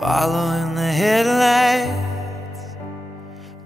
Following the headlights,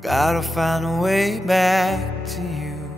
gotta find a way back to you.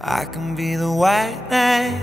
I can be the white knight,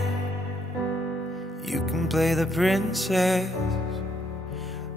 you can play the princess.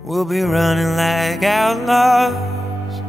We'll be running like outlaws,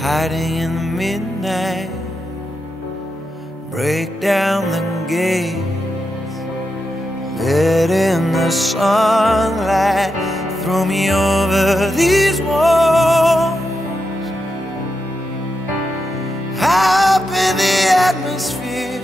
hiding in the midnight. Break down the gates, let in the sunlight. Throw me over these walls. Up in the atmosphere,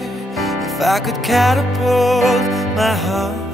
if I could catapult my heart.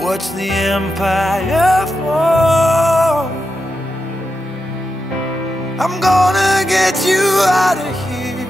Watch the empire fall. I'm gonna get you out of here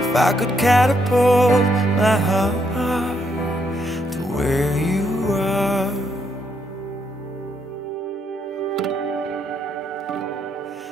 if I could catapult my heart to where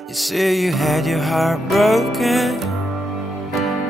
You say you had your heart broken.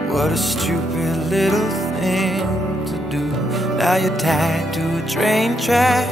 What a stupid little thing to do. Now you're tied to a train track.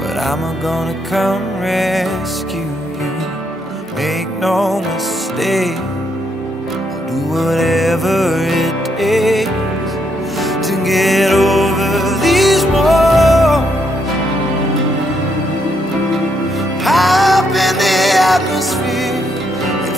But I'm gonna come rescue you. Make no mistake. I'll do whatever it takes to get over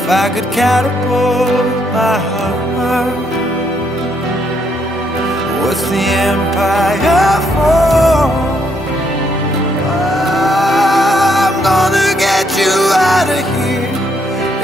if I could catapult my heart. What's the empire for? I'm gonna get you out of here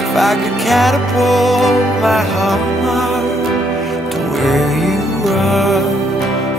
if I could catapult my heart to where you are.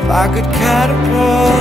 If I could catapult